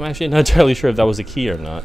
I'm actually not entirely sure if that was a key or not.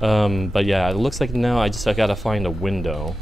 Um, but yeah, it looks like now I just I gotta find a window.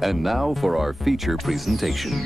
And now for our feature presentation.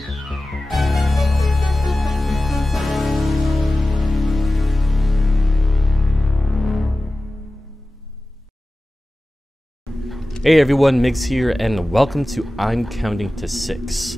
Hey everyone, Migs here, and welcome to I'm Counting to Six.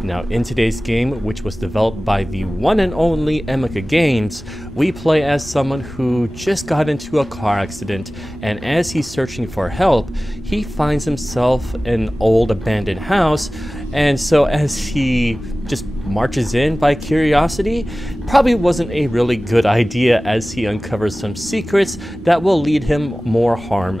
Now, in today's game, which was developed by the one and only Emika Games, we play as someone who just got into a car accident, and as he's searching for help, he finds himself in an old abandoned house, and so as he just marches in by curiosity, probably wasn't a really good idea as he uncovers some secrets that will lead him more harm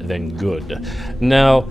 than good. Now,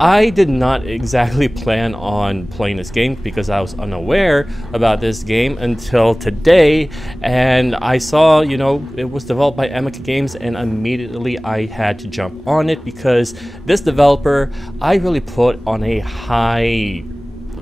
I did not exactly plan on playing this game because I was unaware about this game until today. And I saw, you know, it was developed by Emika Games and immediately I had to jump on it because this developer I really put on a high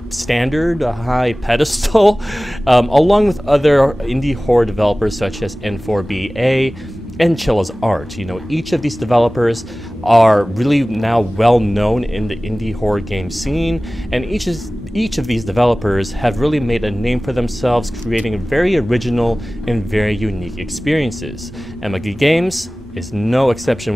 standard, a high pedestal, um, along with other indie horror developers such as N4BA and Chilla's art. You know, each of these developers are really now well known in the indie horror game scene, and each is each of these developers have really made a name for themselves, creating very original and very unique experiences. Emika Games is no exception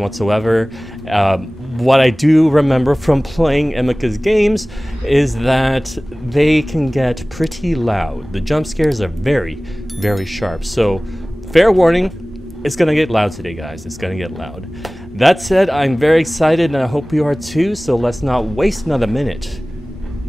whatsoever. Um, what I do remember from playing Emika's games is that they can get pretty loud. The jump scares are very, very sharp. So, fair warning, it's gonna get loud today, guys. It's gonna get loud. That said, I'm very excited and I hope you are too, so let's not waste another minute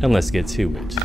and let's get to it.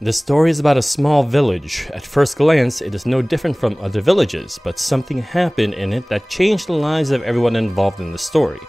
The story is about a small village. At first glance, it is no different from other villages, but something happened in it that changed the lives of everyone involved in the story.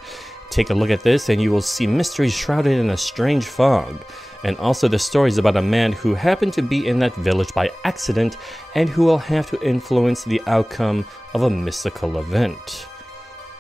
Take a look at this and you will see mystery shrouded in a strange fog and also the stories about a man who happened to be in that village by accident and who will have to influence the outcome of a mystical event.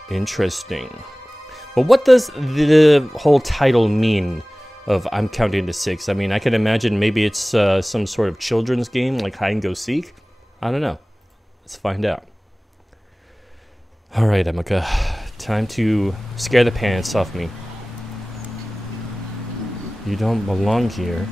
Interesting. But what does the whole title mean of I'm Counting to Six? I mean, I can imagine maybe it's uh, some sort of children's game like hide and go seek. I don't know. Let's find out. Alright, Emika. Time to scare the pants off me. You don't belong here.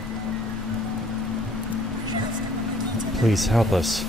Please help us.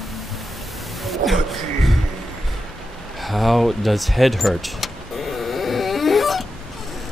How does head hurt?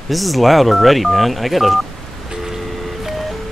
This is loud already, man. I gotta...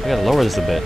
I gotta lower this a bit.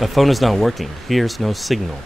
My phone is not working. Here's no signal.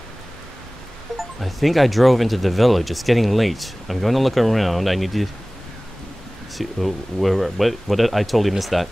I think I drove into the village. It's getting late. I'm going to look around. I need to... See... Uh, where, what, what I totally missed that.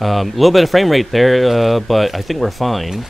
A um, little bit of frame rate there, uh, but I think we're fine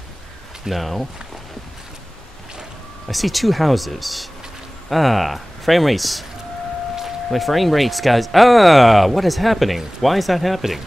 now. I see two houses. Ah, frame rates. My frame rates, guys. Ah, what is happening? Why is that happening?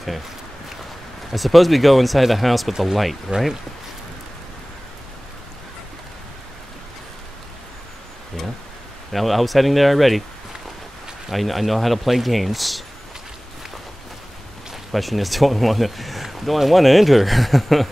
Okay. I suppose we go inside the house with the light, right? Yeah. Now I was heading there already. I, I know how to play games. Question is, do I want to? Do I want to enter?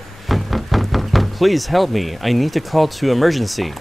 Please help me. I need to call to emergency.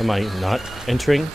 Am I not entering?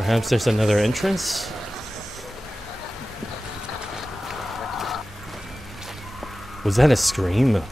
Perhaps there's another entrance? Was that a scream?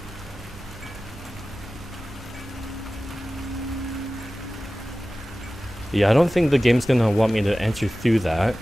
Yeah, I don't think the game's gonna want me to enter through that.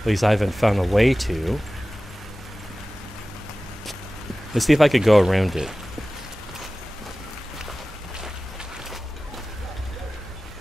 At least I haven't found a way to. Let's see if I could go around it.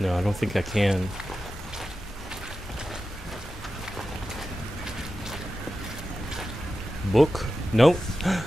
No, I don't think I can. Book? No.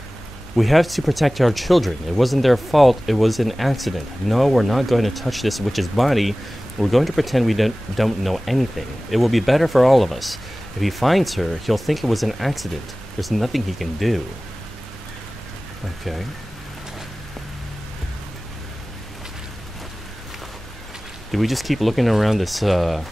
We have to protect our children. It wasn't their fault. It was an accident. No, we're not going to touch this witch's body. We're going to pretend we don't, don't know anything. It will be better for all of us. If he finds her, he'll think it was an accident. There's nothing he can do. Okay. Do we just keep looking around this uh,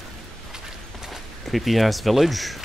creepy ass village?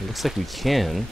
It looks like we can.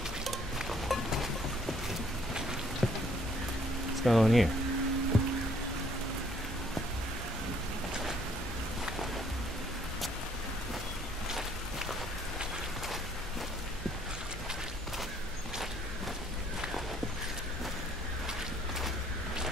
What's going on here?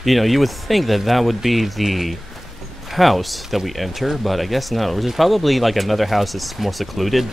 You know, you would think that that would be the house that we enter, but I guess not. There's probably like another house that's more secluded.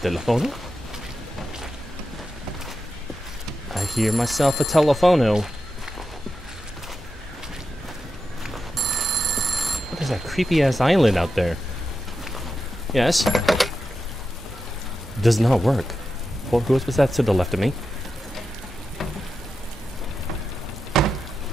Telefono? I hear myself a telefono. What is that creepy ass island out there? Yes. Does not work. What who was that to the left of me?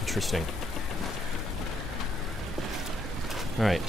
Interesting. Alright.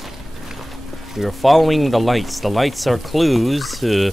We are following the lights. The lights are clues to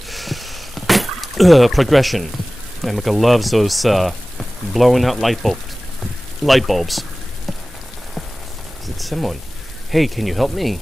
uh, progression. Emika loves those uh, blowing out light bulb light bulbs. Is it someone? Hey, can you help me?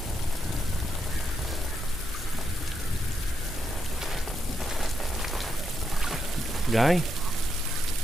Guy?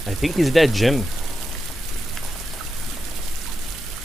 I think he's dead, Jim.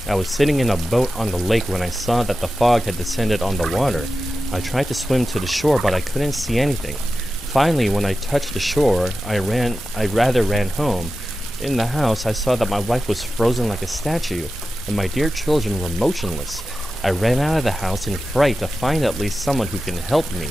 I was sitting in a boat on the lake when I saw that the fog had descended on the water. I tried to swim to the shore, but I couldn't see anything. Finally, when I touched the shore, I ran I rather ran home. In the house, I saw that my wife was frozen like a statue, and my dear children were motionless. I ran out of the house in fright to find at least someone who can help me.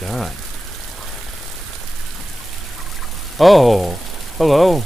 God. Oh, hello.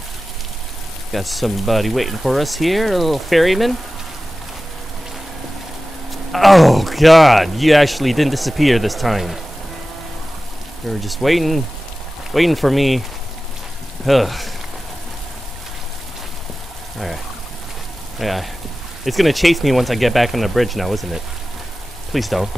Got somebody waiting for us here, a little ferryman. Oh God, you actually didn't disappear this time. You were just waiting, waiting for me. Ugh. Alright. Yeah. It's gonna chase me once I get back on the bridge now, isn't it? Please don't.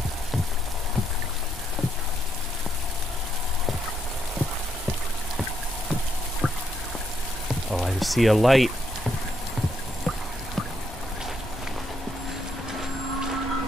Oh, I see a light.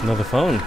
Another phone.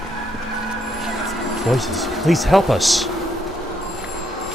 Voices, please help us.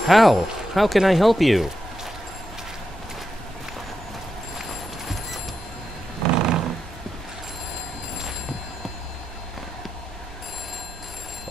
How? How can I help you?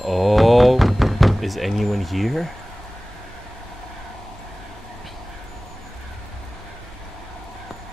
Oh, is anyone here?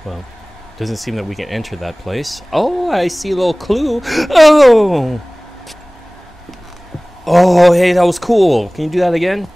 Well, doesn't seem that we can enter that place. Oh, I see a little clue. Oh! Oh, hey, that was cool. Can you do that again?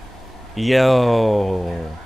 Yo.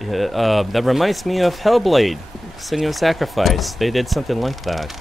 Yeah, uh, that reminds me of Hellblade, Senua's Sacrifice. They did something like that.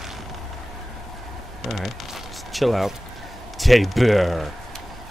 Alright, just chill out. Tabor.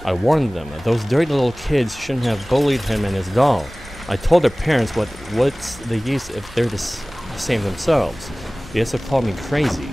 I warned them those dirty little kids shouldn't have bullied him and his doll. I told their parents what what's the use if they're the same themselves. They also called me crazy.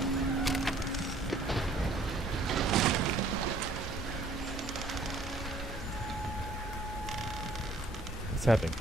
What's happening?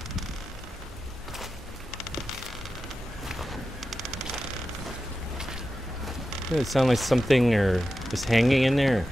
It sound like something or just hanging in there?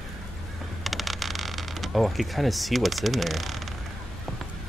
Oh, I can kind of see what's in there.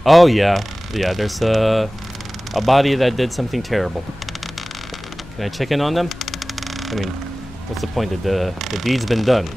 Oh yeah, yeah. There's a a body that did something terrible. Can I check in on them? I mean, what's the point? The the deed's been done.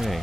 Okay.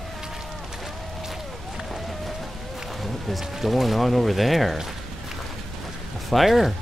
What is going on over there? A fire?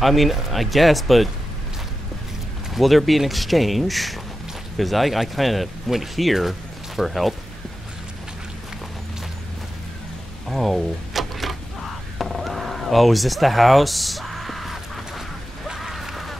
I mean, I guess, but will there be an exchange? Because I, I kind of went here for help. Oh. Oh, is this the house?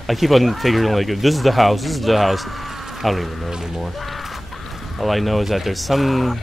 I keep on figuring like, this is the house, this is the house. I don't even know anymore. All I know is that there's some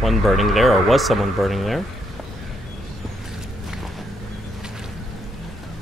one burning there, or was someone burning there.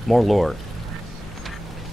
More lore.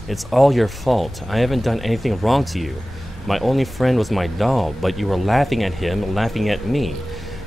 It's all your fault. I haven't done anything wrong to you. My only friend was my doll, but you were laughing at him, laughing at me.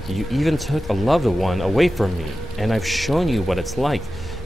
You even took a loved one away from me, and I've shown you what it's like.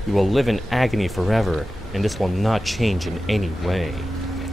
You will live in agony forever, and this will not change in any way.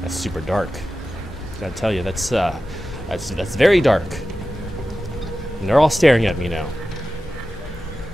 That's super dark. Gotta tell you, that's uh, that's that's very dark. And they're all staring at me now.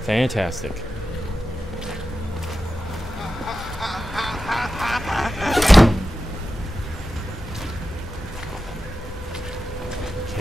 Fantastic.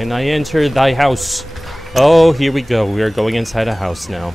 Can I enter thy house? Oh, here we go. We are going inside a house now.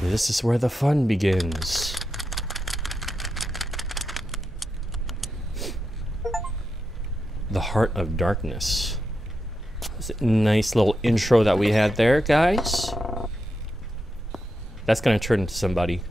This is where the fun begins. The Heart of Darkness. Nice little intro that we had there, guys. That's gonna turn into somebody.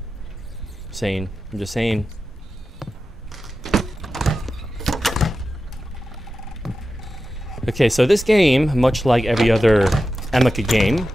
saying. I'm just saying. Okay, so this game, much like every other Emika game,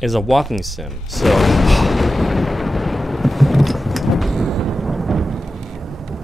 is a walking sim. So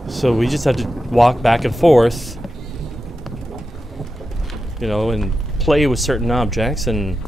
So we just have to walk back and forth, you know, and play with certain objects, and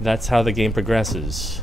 that's how the game progresses.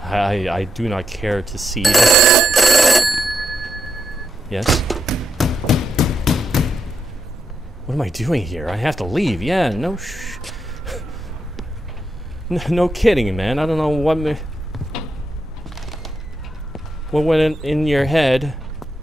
I, I do not care to see. Yes? What am I doing here? I have to leave. Yeah, no sh... no kidding, man. I don't know what. What went in, in your head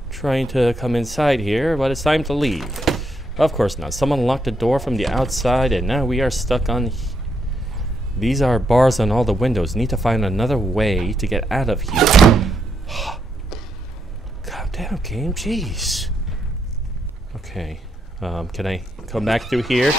trying to come inside here, but it's time to leave. Of course not. Someone locked the door from the outside, and now we are stuck on... These are bars on all the windows. Need to find another way to get out of here. Calm down, game. Jeez. Okay. Um, can I come back through here?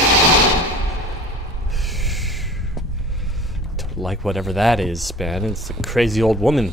Don't like whatever that is, man. It's a crazy old woman.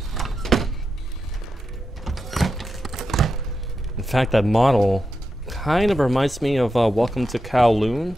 In fact, that model kind of reminds me of uh, Welcome to Kowloon,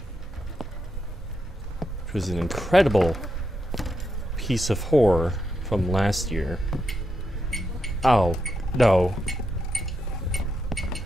which was an incredible piece of horror from last year. Oh, no.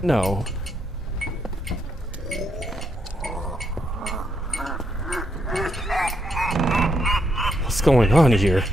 No. What's going on here?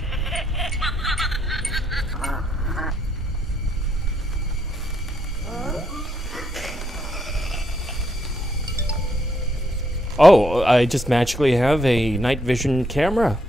Oh, I just magically have a night vision camera.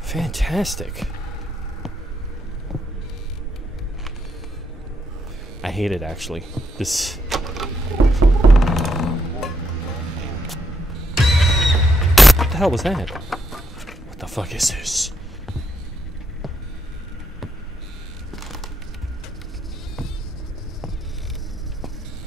Fantastic. I hate it actually. This What the hell was that? Fuck is this?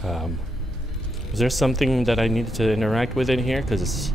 Um is there something that I need to interact with in here? Because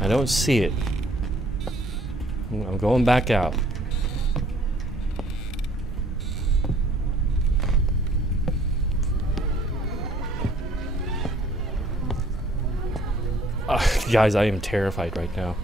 I don't see it. I'm going back out. Uh, guys, I am terrified right now.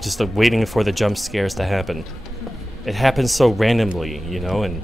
Just uh, waiting for the jump scares to happen. It happens so randomly, you know, and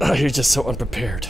you're just so unprepared.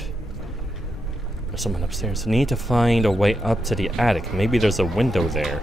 There's someone upstairs. I need to find a way up to the attic. Maybe there's a window there.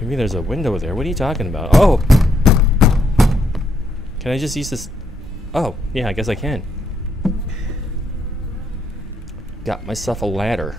Maybe there's a window there. What are you talking about? Oh! Can I just use this? Oh, yeah, I guess I can. Got myself a ladder.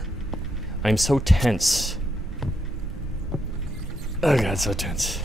I'm so tense. Oh god, so tense.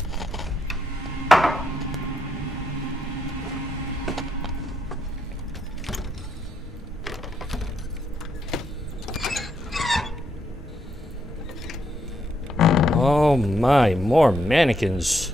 Oh my, more mannequins.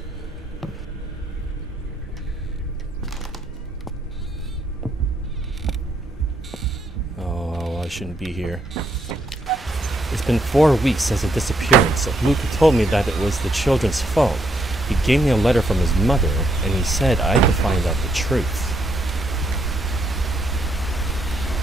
Oh, I shouldn't be here. It's been four weeks since the disappearance. Luke told me that it was the children's fault. He gave me a letter from his mother, and he said I had to find out the truth.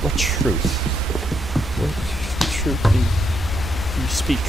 What truth? What truth do you, speak?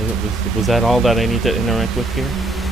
Was, was that all that I need to interact with here?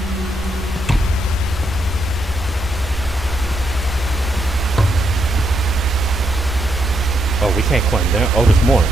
Oh, we can't climb there. Oh, there's more.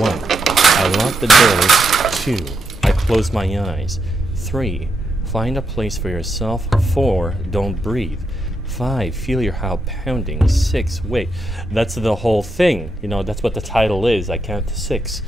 One, I lock the doors. Two, I close my eyes. Three, find a place for yourself. Four, don't breathe. Five, feel your heart pounding. Six, wait, that's the whole thing. You know, that's what the title is. I count to six.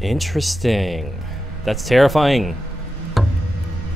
Interesting. That's terrifying.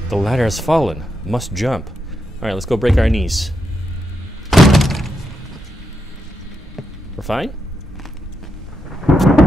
The ladder has fallen. Must jump. Alright, let's go break our knees. We're fine?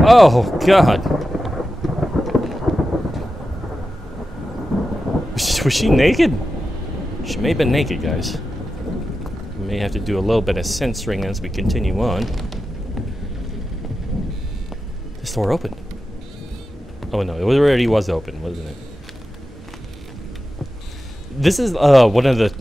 Oh, God. Was she, was she naked? She may have been naked, guys. We may have to do a little bit of censoring as we continue on. This door opened. Oh no, it already was open, wasn't it? This is uh, one of the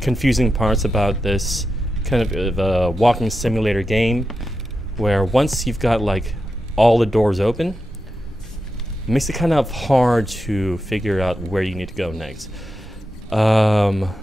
confusing parts about this kind of uh, walking simulator game, where once you've got like all the doors open, it makes it kind of hard to figure out where you need to go next. Um,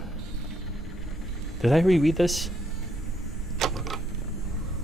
did I reread this?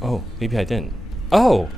Oh, maybe I didn't. Oh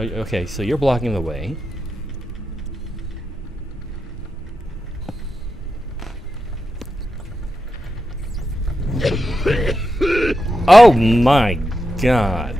okay, so you're blocking the way. Oh my god.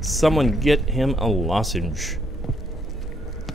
Someone get him a lozenge.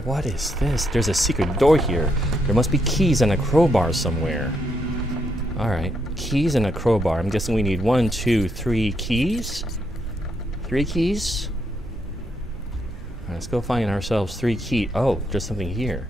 What is this? There's a secret door here. There must be keys and a crowbar somewhere. Alright, keys and a crowbar. I'm guessing we need one, two, three keys? Three keys? Right, let's go find ourselves three key. Oh, there's something here.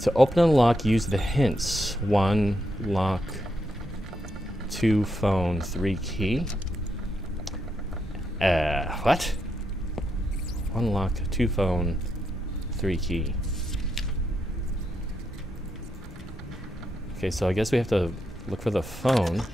To open and lock, use the hints. One, lock, two phone, three key. Uh, what? One lock, two phone, three key. Okay, so I guess we have to look for the phone.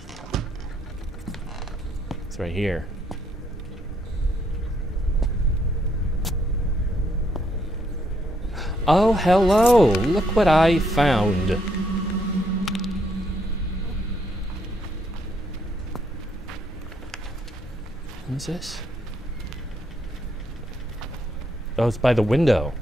It's right here. Oh, hello! Look what I found. What is this? Oh, it's by the window.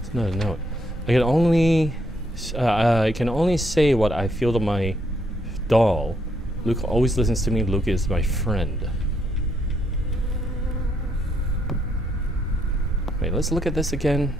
It's not a note. I can only, uh, I can only say what I feel to my doll. Luke always listens to me. Luke is my friend. Wait, let's look at this again.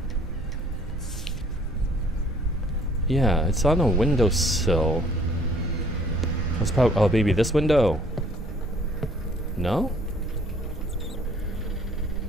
Yeah, it's on a windowsill. It's probably, oh, maybe this window. No?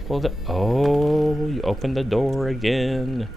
Well, the, oh, you opened the door again.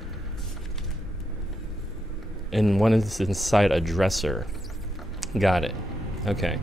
And one is inside a dresser. Got it. Okay.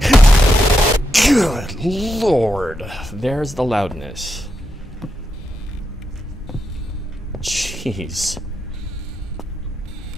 Good lord. There's the loudness. Jeez.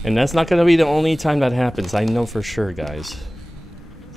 And that's not going to be the only time that happens. I know for sure, guys.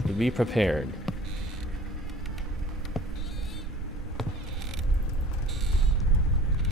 So be prepared.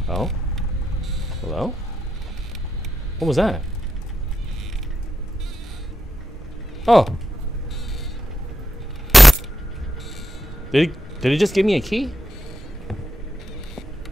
Oh? Hello? What was that? Oh. Did it, did it just give me a key?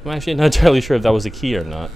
I'm actually not entirely sure if that was a key or not.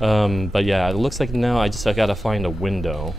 Um, but yeah, it looks like now I just I gotta find a window.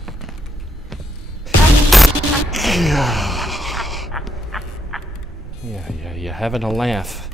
yeah, yeah, yeah, having a laugh.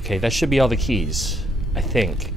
Okay, that should be all the keys, I think.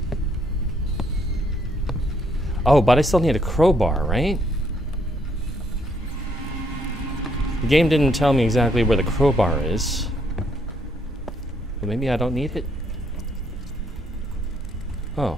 Oh, but I still need a crowbar, right? The game didn't tell me exactly where the crowbar is. But maybe I don't need it? Oh.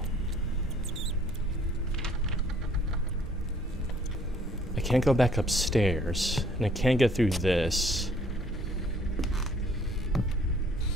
I can't go back upstairs, and I can't get through this.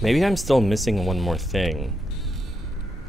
Maybe I'm still missing one more thing.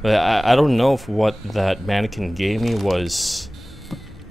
But I, I don't know if what that mannequin gave me was...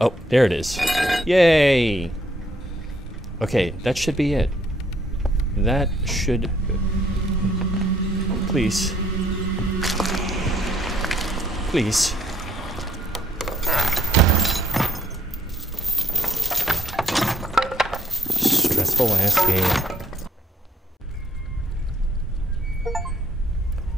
Oh, there it is. Yay! Okay, that should be it. That should... Please. Please. Stressful ass game.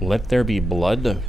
Let there be blood.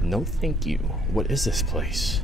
No thank you. What is this place?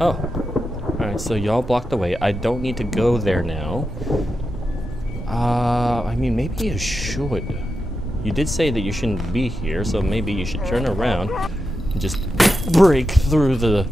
Oh. Alright, so y'all blocked the way. I don't need to go there now. Uh, I mean, maybe you should. You did say that you shouldn't be here, so maybe you should turn around and just break through the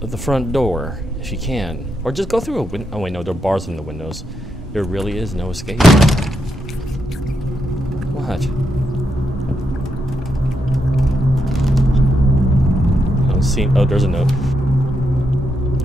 the front door if you can. Or just go through a window. Oh wait, no, there are bars in the windows. There really is no escape. What? I don't see. Oh, there's a note.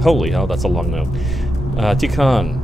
Holy hell, that's a long note. Uh, Tikan,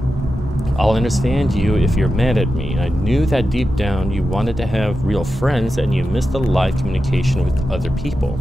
I'll understand you if you're mad at me. I knew that deep down you wanted to have real friends and you missed the live communication with other people.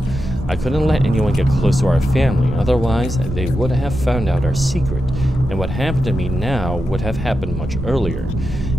I couldn't let anyone get close to our family, otherwise they would have found out our secret, and what happened to me now would have happened much earlier.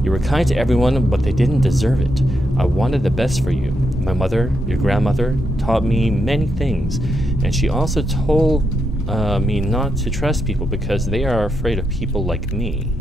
You were kind to everyone, but they didn't deserve it. I wanted the best for you. My mother, your grandmother, taught me many things, and she also told uh, me not to trust people because they are afraid of people like me.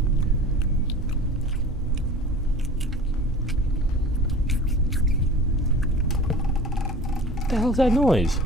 What the hell's that noise?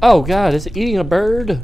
Oh god, is it eating a bird?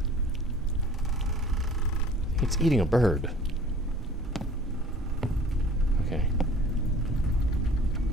It's eating a bird. Okay.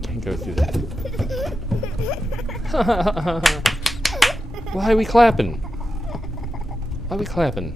Can't go through that. Why are we clapping? Why are we clapping?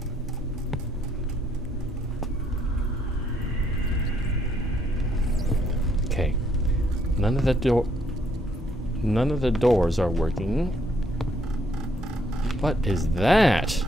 Okay. None of the door none of the doors are working. What is that?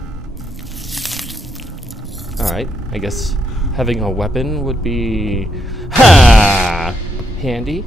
Alright, I guess having a weapon would be ha handy.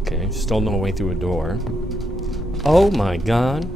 Okay, still no way through a door. Oh my god.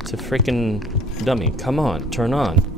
It's a freaking dummy. Come on, turn on.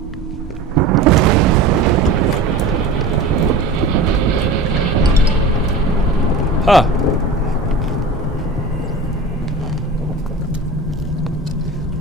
Huh.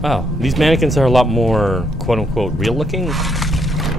Wow, these mannequins are a lot more quote-unquote real looking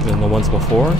than the ones before. I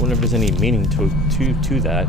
wonder if there's any meaning to to to that.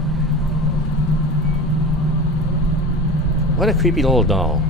What a creepy little doll.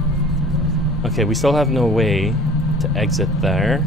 Okay, we still have no way to exit there.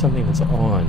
Something that's on.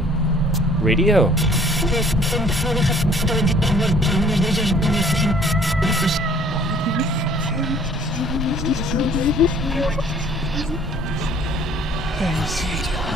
Radio.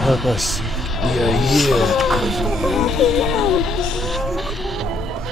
Help us. We are here.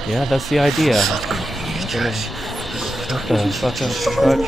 Yeah, that's the idea. The fuck. Shut up.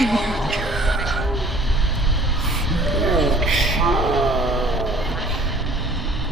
Uh,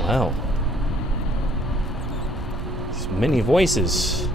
Wow. These many voices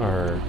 are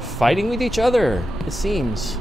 fighting with each other, it seems.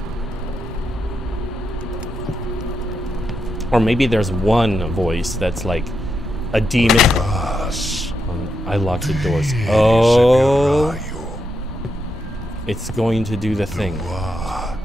Or maybe there's one voice that's like a demon. Um, I locked the doors. Oh. It's going to do the thing. I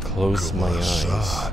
close my eyes.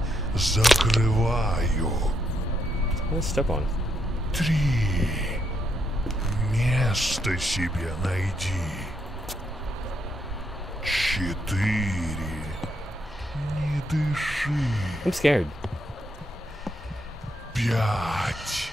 Let's step on. Три. Место себе найди. Четыре. Не дыши. I'm scared. Пять.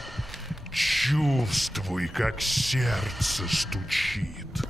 Чувствуй, как сердце стучит.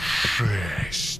Шесть.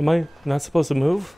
Am I not supposed to move?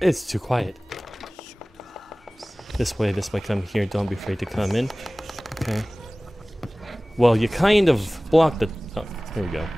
It's too quiet. This way, this way, come here. Don't be afraid to come in. Okay. Well, you kind of blocked the. Oh, here we go.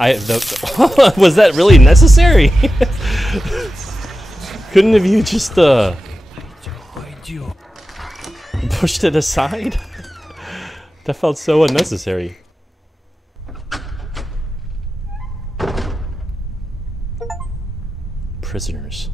I the was that really necessary? Couldn't have you just uh pushed it aside? That felt so unnecessary. Prisoners.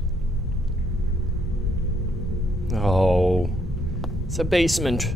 Oh, it's a basement.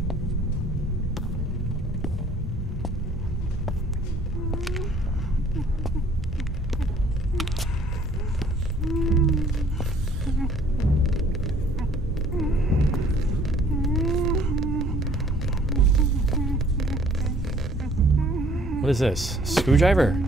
Is this? Screwdriver?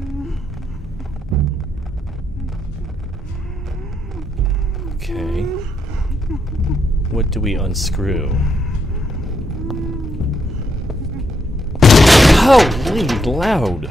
Okay. What do we unscrew? Holy loud!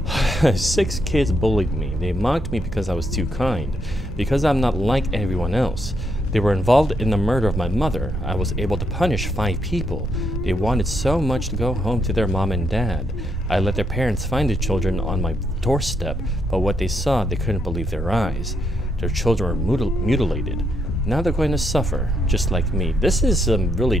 Six kids bullied me. They mocked me because I was too kind, because I'm not like everyone else. They were involved in the murder of my mother. I was able to punish five people. They wanted so much to go home to their mom and dad. I let their parents find the children on my doorstep, but what they saw, they couldn't believe their eyes. Their children were mutil- mutilated. Now they're going to suffer, just like me. This is some really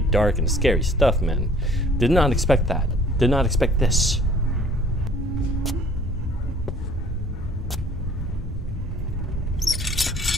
dark and scary stuff, man. Did not expect that. Did not expect this.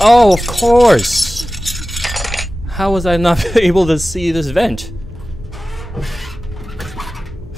Oh, of course! How was I not able to see this vent?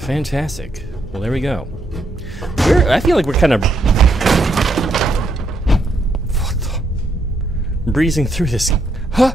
Fantastic. Well, there we go. We're, I feel like we're kind of breezing through this. Huh?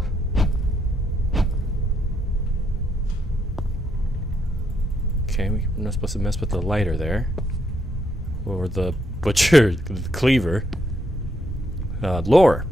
Okay, we're not supposed to mess with the lighter there. Or the butcher, the cleaver. Uh, lore.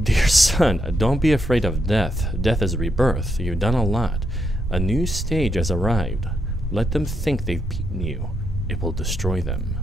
Dear son, don't be afraid of death. Death is rebirth. You've done a lot. A new stage has arrived. Let them think they've beaten you. It will destroy them.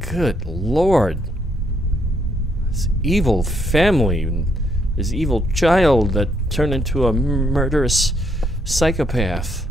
Good lord. This evil family, this evil child that turned into a murderous psychopath.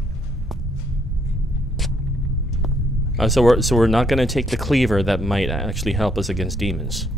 Uh, so we're so we're not gonna take the cleaver that might actually help us against demons.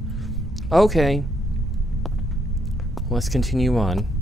Okay. Let's continue on.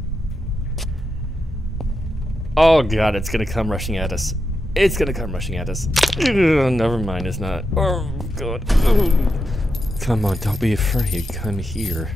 Oh god, it's gonna come rushing at us. It's gonna come rushing at us. Ugh, never mind, it's not. Oh god. Ugh. Come on, don't be afraid. Come here.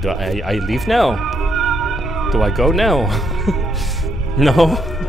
Do I, I leave now? Do I go now? no?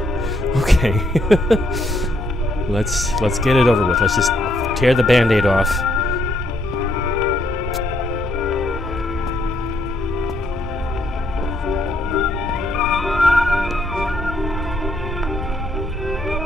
Okay. let's let's get it over with. Let's just tear the band-aid off.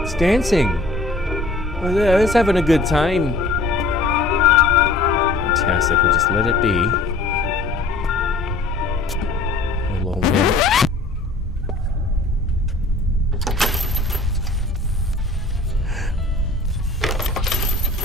It's dancing. Oh, It's having a good time. Fantastic. We'll just let it be.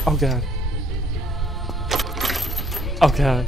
Oh god. Oh god.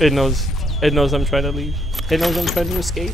It knows. It knows I'm trying to leave. It knows I'm trying to escape.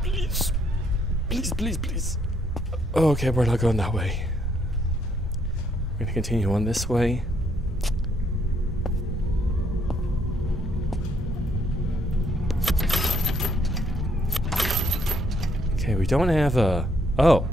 Please. Please, please, please. Okay, we're not going that way. We're gonna continue on this way. Okay, we don't have a Oh.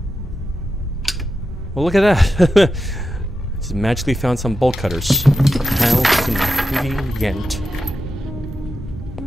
Well, look at that. Just magically found some bolt cutters. How convenient.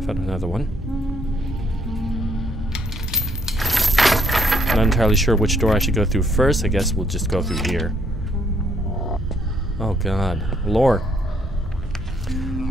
Found another one. Not entirely sure which door I should go through first. I guess we'll just go through here. Oh god. Lore.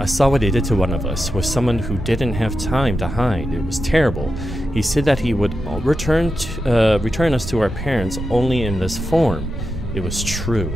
I saw what he did to one of us, with someone who didn't have time to hide. It was terrible. He said that he would return to, uh, return us to our parents only in this form. It was true.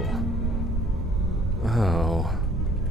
Oh.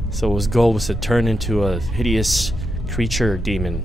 So his goal was to turn into a hideous creature demon.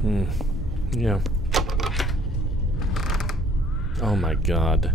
Hmm. Yeah. Oh my god.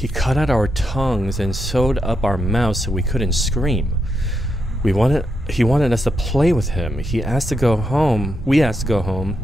He cut out our tongues and sewed up our mouths so we couldn't scream. We wanted he wanted us to play with him. He asked to go home. We asked to go home.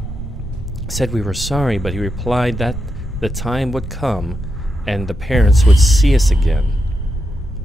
Said we were sorry, but he replied that the time would come and the parents would see us again.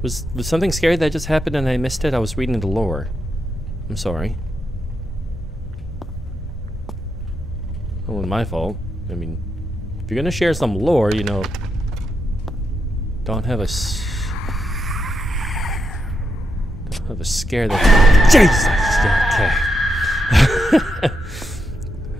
Was was something scary that just happened and I missed it? I was reading the lore. I'm sorry. It wasn't my fault. I mean, if you're gonna share some lore, you know, don't have a s don't have a scare that Jesus. Okay.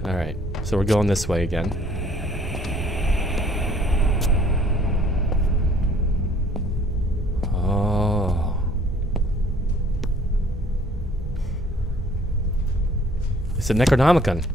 All right. So we're going this way again. Oh. It's a Necronomicon.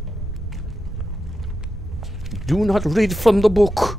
Do not read from the book.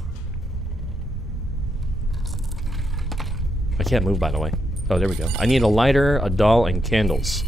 Can't move, by the way. Oh, there we go. I need a lighter, a doll, and candles.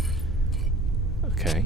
Okay.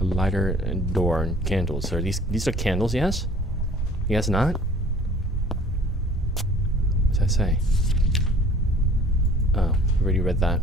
A lighter and door and candles. Are these these are candles, yes? Yes, not? What's that say? Oh, I already read that.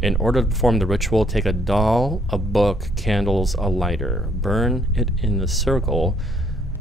In order to perform the ritual, take a doll, a book, candles, a lighter. Burn it in the circle,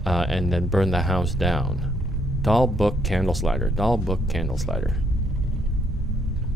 uh, and then burn the house down. Doll, book, candle slider. Doll, book, candle slider.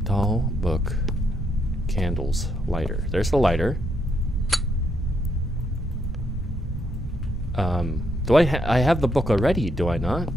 Doll, book, candles, lighter. There's the lighter. Um, do I ha I have the book already, do I not?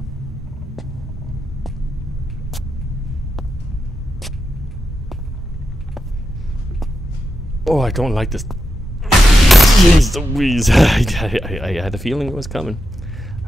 Oh, I don't like this. Jeez Louise. I, I, I had a feeling it was coming.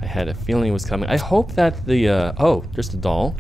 I had a feeling it was coming. I hope that the, uh, oh, there's the doll.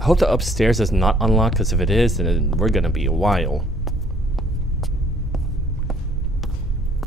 I hope the upstairs is not unlocked, because if it is, then we're gonna be a while.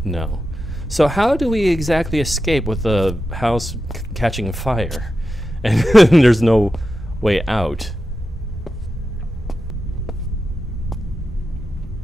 No. So how do we exactly escape with the house catching fire? And there's no way out.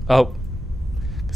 Oh.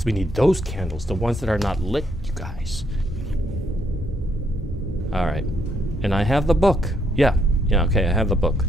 We need those candles, the ones that are not lit, you guys. Alright. And I have the book. Yeah. Yeah, okay, I have the book.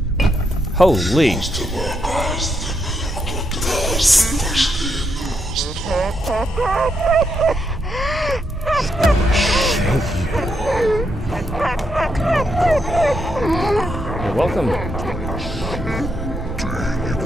Holy. You're welcome.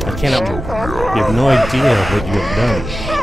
I cannot. You have no idea what you have done.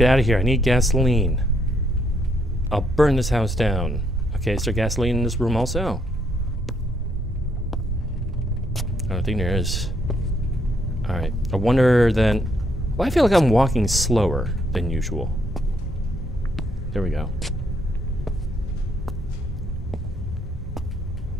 Get out of here. I need gasoline. I'll burn this house down. Okay, is there gasoline in this room also? I don't think there is. Alright. I wonder then... Well, I feel like I'm walking slower than usual. There we go.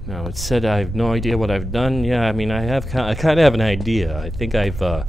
No, it said I have no idea what I've done. Yeah, I mean, I have ki I kind of have an idea. I think I've uh,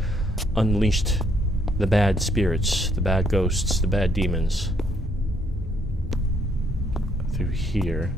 unleashed the bad spirits, the bad ghosts, the bad demons. Through here.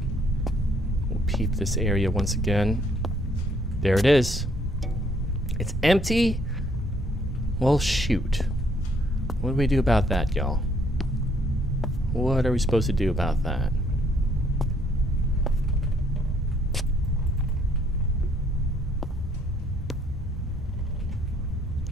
We'll peep this area once again. There it is. It's empty. Well, shoot. What do we do about that, y'all? What are we supposed to do about that?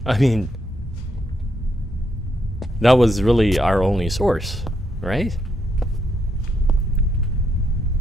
I mean that was really our only source, right?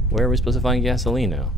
Where are we supposed to find gasoline now?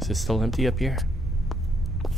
Is it still empty up here?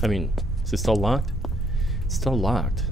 I mean, is it still locked? It's still locked.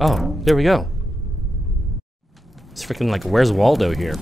Oh, there we go. It's freaking like, where's Waldo here?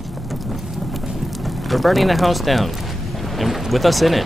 We're burning the house down. And with us in it.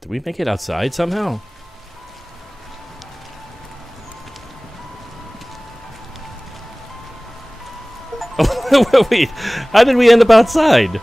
Did we make it outside somehow? wait, how did we end up outside?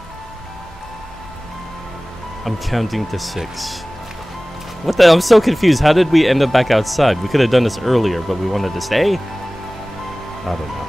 I'm counting to six. What the? I'm so confused. How did we end up back outside? We could have done this earlier, but we wanted to stay? I don't know.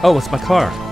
Oh, it's my car.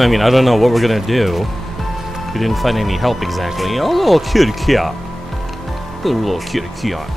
I mean, I don't know what we're gonna do. We didn't find any help exactly. Oh, little cute cat. Little, kitty cat.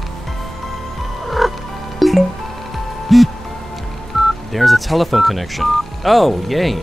There's a telephone connection. Oh, yay.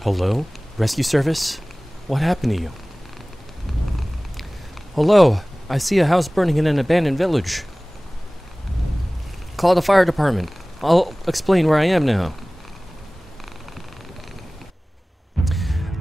Hello? Rescue service? What happened to you? Hello, I see a house burning in an abandoned village. Call the fire department. I'll explain where I am now.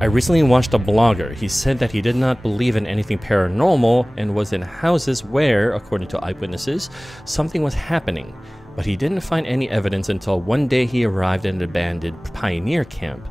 I recently watched a blogger. He said that he did not believe in anything paranormal and was in houses where, according to eyewitnesses, something was happening. But he didn't find any evidence until one day he arrived at an abandoned pioneer camp.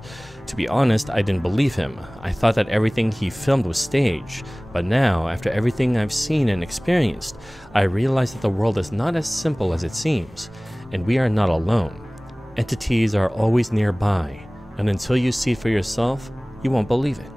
To be honest, I didn't believe him. I thought that everything he filmed was staged. But now, after everything I've seen and experienced, I realize that the world is not as simple as it seems, and we are not alone. Entities are always nearby, and until you see for yourself, you won't believe it.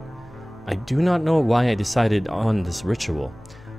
I do not know why I decided on this ritual.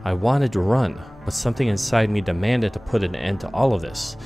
I wanted to run, but something inside me demanded to put an end to all of this.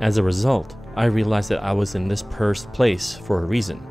As a result, I realized that I was in this cursed place for a reason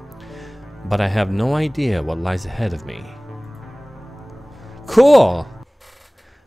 but I have no idea what lies ahead of me. Cool!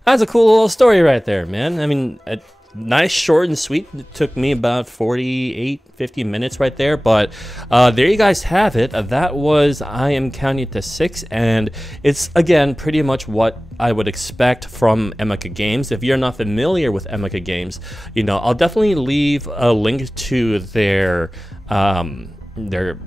That's a cool little story right there, man. I mean, a nice, short, and sweet. It took me about 48, 50 minutes right there, but uh, there you guys have it. Uh, that was I Am Counting to Six, and it's, again, pretty much what I would expect from Emika Games. If you're not familiar with Emika Games, you know, I'll definitely leave a link to their um, their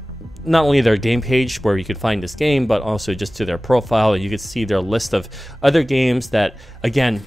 not only their game page where you could find this game, but also just to their profile. You could see their list of other games that, again,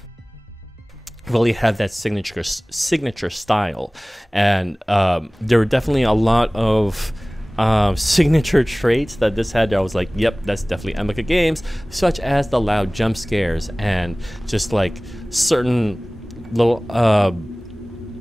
really have that signature signature style. And um, there were definitely a lot of uh, signature traits that this had. I was like, yep, that's definitely Emika Games, such as the loud jump scares and just like certain little. Uh,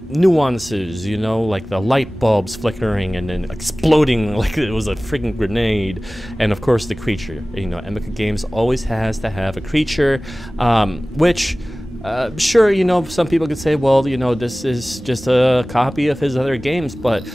nuances, you know, like the light bulbs flickering and then exploding like it was a freaking grenade, and of course the creature. You know, Emika Games always has to have a creature, um, which. Uh, sure, you know, some people could say, well, you know, this is just a copy of his other games, but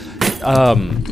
um,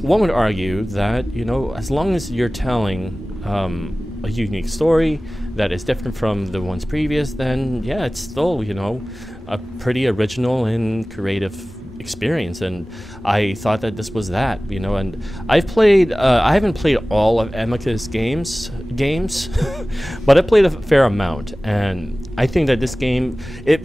one would argue that, you know, as long as you're telling um, a unique story that is different from the ones previous, then yeah, it's still, you know, a pretty original and creative experience and I thought that this was that you know and I've played uh, I haven't played all of Emika's games games but I played a fair amount and I think that this game, it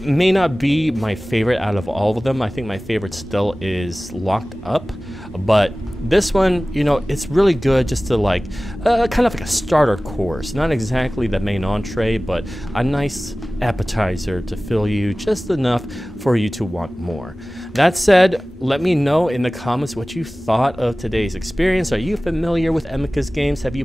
may not be my favorite out of all of them. I think my favorite still is Locked Up, but this one, you know, it's really good just to like, uh, kind of like a starter course. Not exactly the main entree, but a nice appetizer to fill you just enough for you to want more. That said, let me know in the comments what you thought of today's experience. Are you familiar with Emika's games? Have you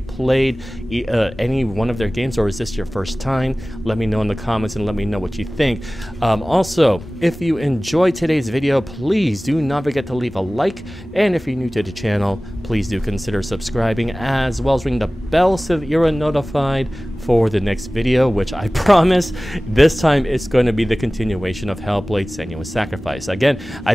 played uh, any one of their games or is this your first time? Let me know in the comments and let me know what you think. Um, also, if you enjoyed today's video, please do not forget to leave a like. And if you're new to the channel, please do consider subscribing as well as ring the bell so that you're notified for the next video, which I promise this time it's going to be the continuation of Hellblade Senua's Sacrifice. Again, I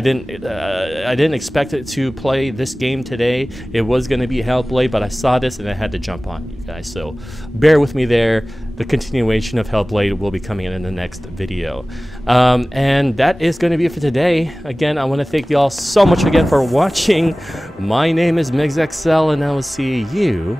didn't uh, I didn't expect it to play this game today. It was going to be Hellblade, but I saw this and I had to jump on you guys. So bear with me there. The continuation of Hellblade will be coming in, in the next video. Um, and that is going to be it for today. Again, I want to thank you all so much again for watching. My name is MigsXL, and I will see you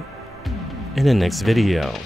in the next video.